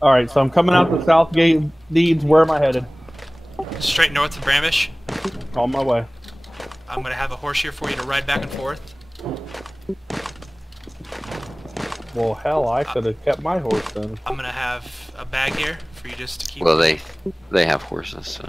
All right, so I'm coming out the south gate. Deeds, where am I headed? Straight north of Bramish. On my way. I'm gonna have a horse here for you to ride back and forth. Well, hell, I could have kept my horse then. I'm gonna have a bag here for you just to keep. Well, they they have horses, so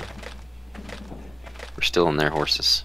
we're still in their horses.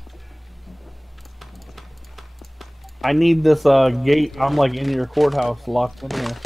I need this uh gate. I'm like in your courthouse, locked in here.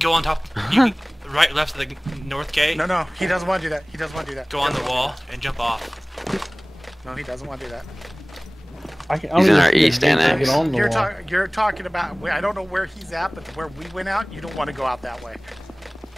Go on top. You, right, left of the north gate. No, no, he doesn't want to do that. He doesn't want to do that. Go on the wall and jump off. No, he doesn't want to do that. I can, I He's in our east gate annex. Get on the You're, ta- you're talking about. I don't know where he's at, but where we went out, you don't want to go out that way.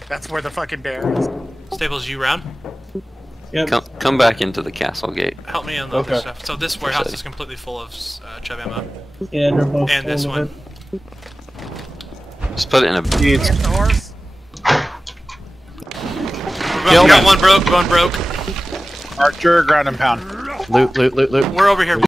That's where the fucking bear is. Staples, you round? Yep. Come come back into the castle gate. Help me on the Okay. other stuff. So this warehouse Sorry. is completely full of uh, treb ammo. Yeah, they're both And this of one. it. Just put it in a. Get the horse. We got, we one broke, one broke. Archer, ground and pound. Loot, loot, loot, loot. We're over here.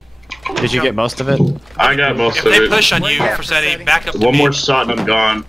Did you get most of it? I got most If of they push on you, you at, Forsetti, Forsetti? back up to One me. more shot and I'm gone.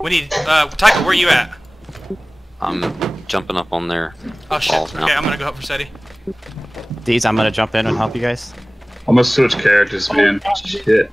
We need, uh, Tycho, where are you at? I'm jumping up on there. Oh shit. Balls now. Okay, I'm gonna go help Forsetti. Deez, I'm gonna jump in and help you guys. I'm gonna switch characters, man. Shit.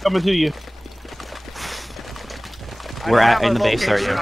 Coming to you. I Where don't at in the base are location you?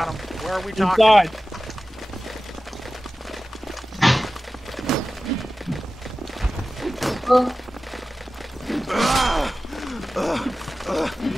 Where are we talking? Inside.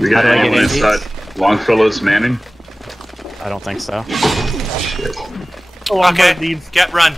We got How do I anyone inside Longfellow's Manning? I don't think so. Shit. Oh, Okay, right, get run.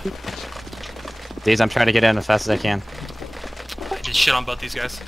Deez, I'm trying to get in as fast as I can. I did shit on both these guys.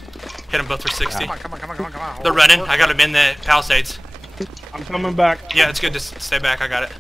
Hit them both for 60. Come on, come on, come on, come on. They're running. I got them in the palisades. I'm coming back. Yeah, it's good to stay back. I got it.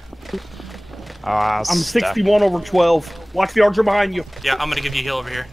Ah, I'm stuck. 61 over 12. Watch the archer behind you. Yeah, I'm gonna give you a heal over here.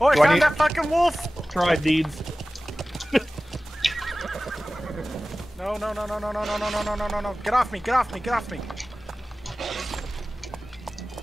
Oh, I Do found need- that fucking wolf. Try Deeds. No, no, no, no, no, no, no, no, no, no, no, no, no. Get off me, get off me, get off me.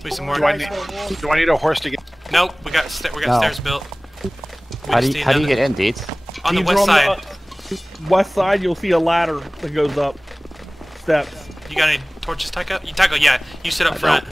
We some more. Do I need- Do I need a horse to get? Nope, we got sta- we got No. stairs built. We How do you, how do you get in, Deez? on the west are side? uh, west side, you'll see a ladder that goes up. Steps. You got any torches, Tycho? You Tycho, yeah. You sit up I front.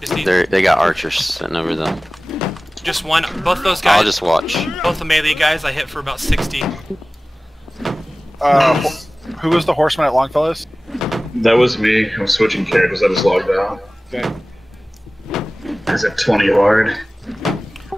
They they got archers sitting over them. just one. Both those guys. I'll just watch. Both the melee guys, I hit for about 60. Uh, who was the horseman at Longfellow's? That was me. I'm switching characters. I just logged out. Okay. Is it 20 hard?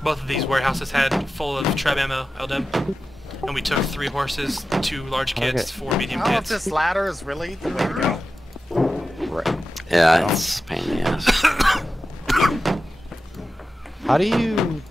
Both of these warehouses had full of treb ammo, LDM. And we took three horses, two large kits, Okay. four medium I don't know if this ladder is really the way to go. Right. Yeah, it's a pain in the ass. How do you...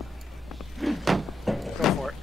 Go for it.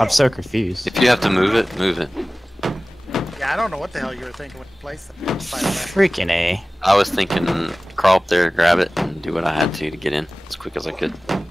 I'm so confused. If you have to move it, move it. Yeah, I don't know what the hell you were thinking when you placed it. By Freaking A. I was thinking crawl up there, grab it, and do what I had to to get in as quick as I could. way.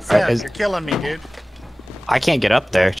Seth, is- you're killing me, dude. I can't get up there.